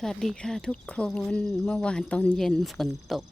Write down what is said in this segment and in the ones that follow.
สวัสดีค่ะทุกคนเมื่อวานตอนเย็นฝนตก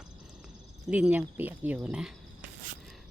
ดินยังเปียกอยู่นะ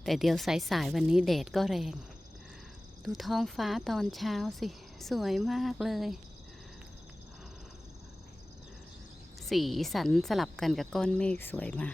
แต่เดี๋ยวสายๆวันนี้แดดก็แรง ดูท้องฟ้าตอนเช้าสิ สวยมากเลย สีสันสลับกันกับก้อนเมฆสวยมา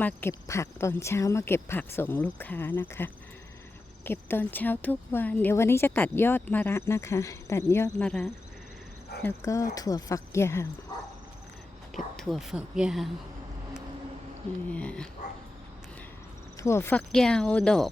มาเก็บผักตอนเช้ามาเก็บผักส่งลูกค้านะคะ เก็บตอนเช้าทุกวัน เดี๋ยววันนี้จะตัดยอดมะระนะคะ ตัดยอดมะระ แล้วก็ถั่วฝักยาว เก็บถั่วฝักยาวเนี่ยถั่วฝักยาวดอก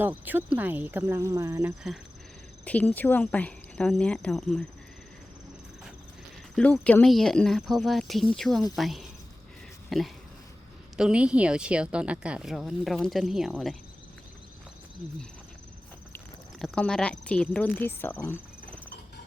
ดอกชุดใหม่กำลังมานะคะ ทิ้งช่วงไป ตอนนี้ดอกมา ลูกจะไม่เยอะนะ เพราะว่าทิ้งช่วงไปนะตรงนี้เหี่ยวเฉียวตอนอากาศร้อนร้อนจนเหี่ยวเลย แล้วก็มะระจีนรุ่นที่สอง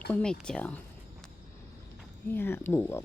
อุ้ยไม่เจอ นี่ยบวบ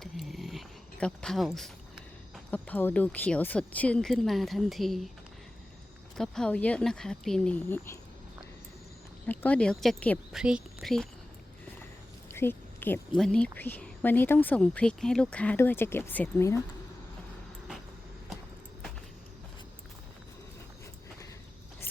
แต่กะเพรากะเพราดูเขียวสดชื่นขึ้นมาทันทีกะเพราเยอะนะคะ ปีนี้ แล้วก็เดี๋ยวจะเก็บพริกพริกพริกเก็บวันนี้พริกวันนี้ต้องส่งพริกให้ลูกค้าด้วยจะเก็บเสร็จไหมเนาะ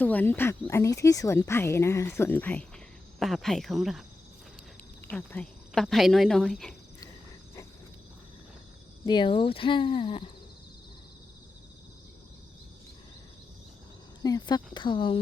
สวนผักอันนี้ที่สวนไผ่นะคะสวนไผ่ป่าไผ่ของเราป่าไผ่ป่าไผ่น้อยๆ เดี๋ยวถ้าเนี่ยฟักทอง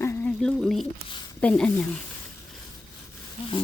อลูกนี้เป็นอันย่างอ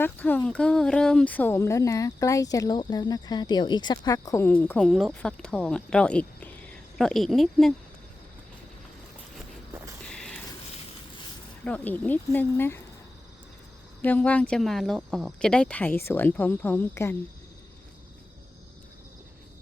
ฟักทองก็เริ่มโสมแล้วนะ ใกล้จะโละแล้วนะคะ เดี๋ยวอีกสักพักคงคงโละฟักทองรออีกรออีกนิดนึงรออีกนิดนึงนะ เรื่องว่างจะมาโละออกจะได้ไถสวนพร้อมๆกัน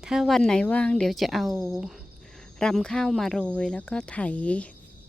ถ้าวันไหนว่างเดี๋ยวจะเอารำข้าวมาโรย แล้วก็ไถ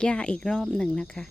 หญ้าอีกรอบหนึ่งนะคะ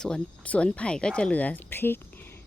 สวนสวนไผ่ก็จะเหลือพริก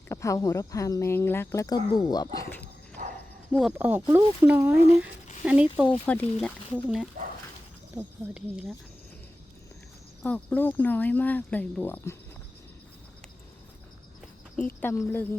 กะเพราโหระพาแมงลักแล้วก็บวบ บวบออกลูกน้อยนะ อันนี้โตพอดีละลูกนี้ยโตพอดีละออกลูกน้อยมากเลยบวบนี่ตำลึง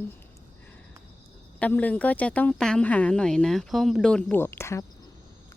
ตำลึงก็จะต้องตามหาหน่อยนะ เพราะโดนบวบทับ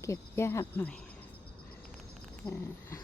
เก็บยากหน่อยอ่าอื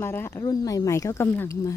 มะระรุ่นใหม่ ๆ ก็กำลังมา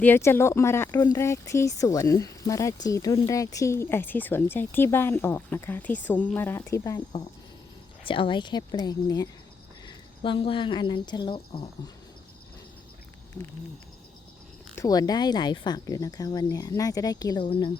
เดี๋ยวจะโละมะระรุ่นแรกที่สวนมะระจีรุ่นแรกที่เอ้ที่สวนไม่ใช่ที่บ้านออกนะคะ ที่ซุ้มมะระที่บ้านออก จะเอาไว้แค่แปลงเนี้ยว่างๆอันนั้นจะโละออก ถั่วได้หลายฝักอยู่นะคะ วันเนี้ยน่าจะได้กิโลหนึ่ง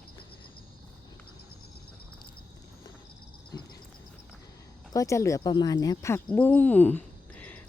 ก็จะเหลือประมาณเนี้ย ผักบุ้ง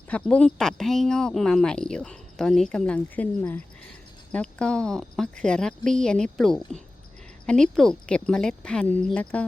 ผักบุ้งตัดให้งอกมาใหม่อยู่ ตอนนี้กำลังขึ้นมา แล้วก็มะเขือรักบี้อันนี้ปลูก อันนี้ปลูกเก็บเมล็ดพันธุ์แล้วก็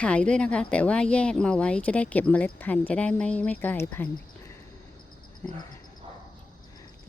ขายด้วยนะคะ แต่ว่าแยกมาไว้จะได้เก็บเมล็ดพันธุ์จะได้ไม่ไม่กลายพันธุ์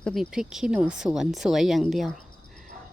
ก็มีพริกขี้หนูสวนสวยอย่างเดียว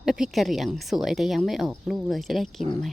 แล้วพริกกระเหรี่ยงสวยแต่ยังไม่ออกลูกเลยจะได้กินไหม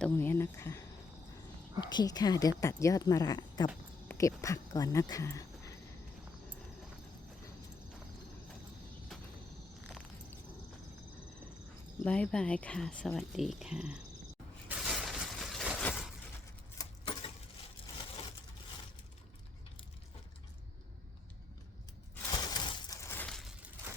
ตรงนี้นะคะ โอเคค่ะ เดี๋ยวตัดยอดมะระกับ เก็บผักก่อนนะคะ บายบายค่ะ สวัสดีค่ะ